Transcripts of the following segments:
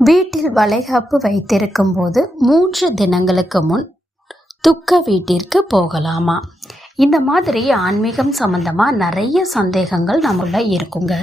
வீட்டில் வளைகாப்பு வைத்திருக்கும் போது மூன்று தினங்களுக்கு முன் துக்க வீட்டிற்கு போகலாமா? இந்த மாதிரி ஆன்மீகம் சம்மந்தமாக நிறைய சந்தேகங்கள் நம்மள இருக்குங்க.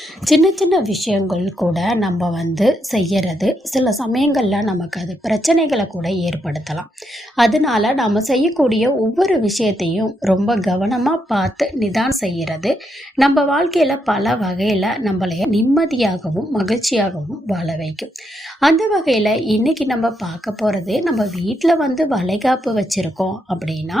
சின்ன சின்ன விஷயங்கள் கூட நம்ம வந்து செய்யறது சில சமயங்களில் நமக்கு அது பிரச்சனைகளை கூட ஏற்படுத்தலாம். அதனால நம்ம செய்யக்கூடிய ஒவ்வொரு விஷயத்தையும் ரொம்ப கவனமாக பார்த்து நிதானம் செய்கிறது நம்ம வாழ்க்கையில் பல வகையில் நம்மளைய நிம்மதியாகவும் மகிழ்ச்சியாகவும் வாழ வைக்கும். அந்த வகையில் இன்னைக்கு நம்ம பார்க்க போகிறது நம்ம வீட்டில் வந்து வளைகாப்பு வச்சுருக்கோம் அப்படின்னா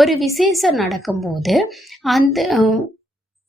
ஒரு விசேஷ நடக்கும்போது அந்த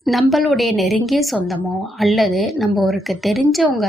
நம்மளுடைய நெருங்கிய சொந்தமோ அல்லது நம்ம ஒருக்கு தெரிஞ்சவங்க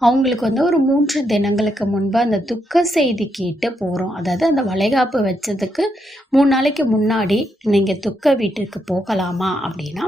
அவங்களுக்கு வந்து ஒரு மூன்று தினங்களுக்கு முன்பு அந்த துக்க செய்தி கேட்டு போகிறோம் அதாவது அந்த வளைகாப்பு வச்சதுக்கு மூணு நாளைக்கு முன்னாடி நீங்கள் துக்க வீட்டுக்கு போகலாமா அப்படின்னா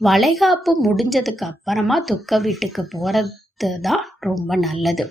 வளைகாப்பு முடிஞ்சதுக்கு அப்புறமா துக்க வீட்டுக்கு போகிற தான் ரொம்ப நல்லது.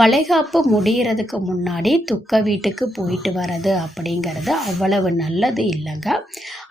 வளைகாப்பு முடிகிறதுக்கு முன்னாடி துக்க வீட்டுக்கு போயிட்டு வர்றது அப்படிங்கிறது அவ்வளவு நல்லது இல்லைங்க.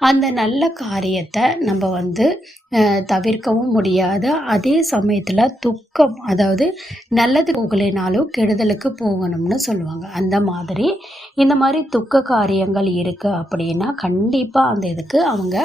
அந்த நல்ல காரியத்தை நம்ம வந்து தவிர்க்கவும் முடியாது. அதே சமயத்தில் துக்கம் அதாவது நல்லது போகலைனாலும் கெடுதலுக்கு போகணும்னு சொல்லுவாங்க. அந்த மாதிரி இந்த மாதிரி துக்க காரியங்கள் இருக்குது அப்படின்னா கண்டிப்பாக அந்த இதுக்கு அவங்க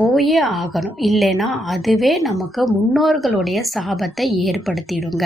போயே ஆகணும். இல்லைன்னா அதுவே நமக்கு முன்னோர்களுடைய சாபத்தை ஏற்படுத்திடுங்க.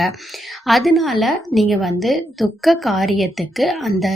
அதனால நீங்கள் வந்து துக்க காரியத்துக்கு அந்த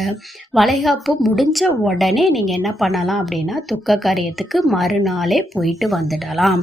வளைகாப்பு முடிஞ்ச உடனே நீங்கள் என்ன பண்ணலாம் அப்படின்னா துக்க காரியத்துக்கு மறுநாளே போயிட்டு வந்துடலாம்.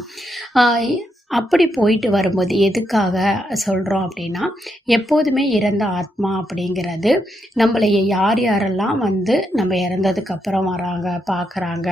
அப்படி போயிட்டு வரும்போது எதுக்காக சொல்கிறோம் அப்படின்னா எப்போதுமே இறந்த ஆத்மா அப்படிங்கிறது நம்மளை யார் யாரெல்லாம் வந்து நம்ம இறந்ததுக்கப்புறம் வராங்க பார்க்குறாங்க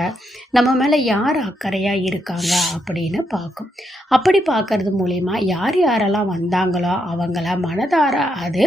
நம்ம மேலே யார் அக்கறையாக இருக்காங்க அப்படின்னு பார்க்கும். அப்படி பார்க்கறது மூலிமா யார் யாரெல்லாம் வந்தாங்களோ அவங்கள மனதார அது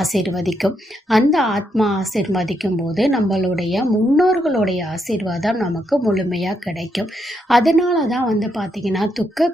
ஆசீர்வதிக்கும். அந்த ஆத்மா ஆசீர்வதிக்கும் போது நம்மளுடைய முன்னோர்களுடைய ஆசீர்வாதம் நமக்கு முழுமையாக கிடைக்கும். அதனால தான் வந்து பார்த்திங்கன்னா துக்க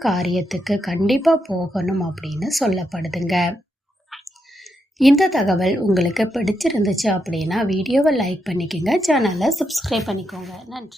ஆலயத்துக்கு கண்டிப்பாக போகணும் அப்படின்னு சொல்லப்படுதுங்க. இந்த தகவல் உங்களுக்கு பிடிச்சிருந்துச்சு அப்படின்னா வீடியோவை லைக் பண்ணிக்கோங்க சேனலை சப்ஸ்கிரைப் பண்ணிக்கோங்க. நன்றி.